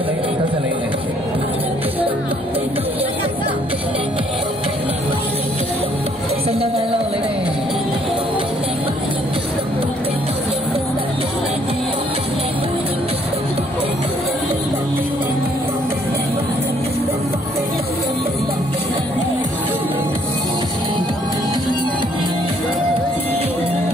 Gracias.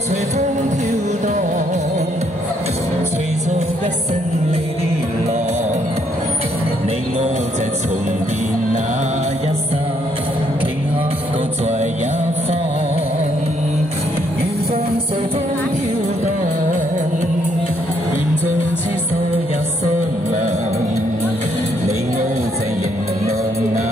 随风飘荡。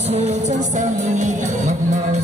诉真心意，默默也，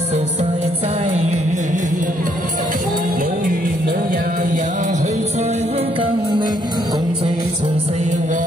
也许再会更美，共聚长生往。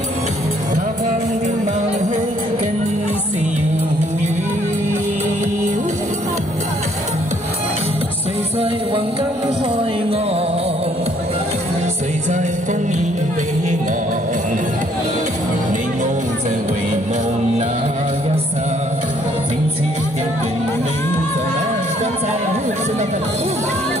现在。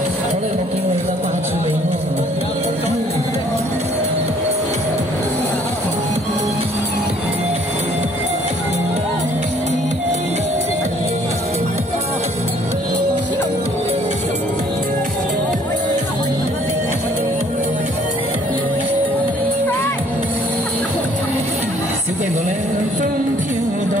一路冷风飘荡，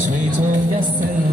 随着一声。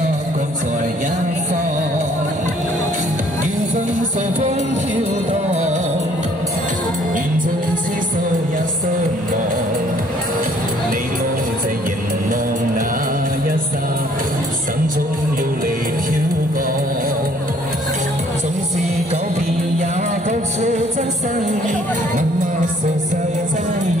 是真心里，慢慢深深在意。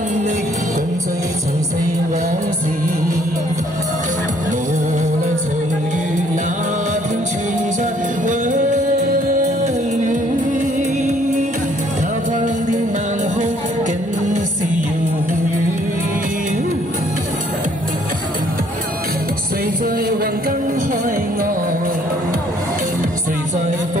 在。